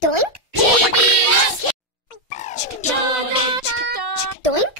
Doink. Doink. Doink.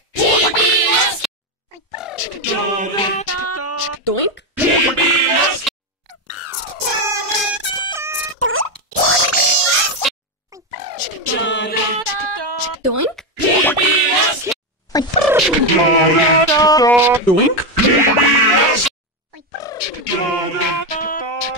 Doink. Doink. Doink.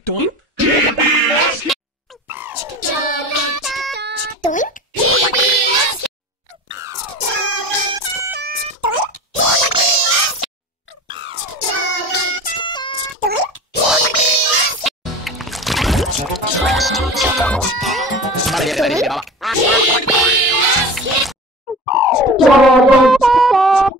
Doink.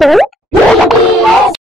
Bye.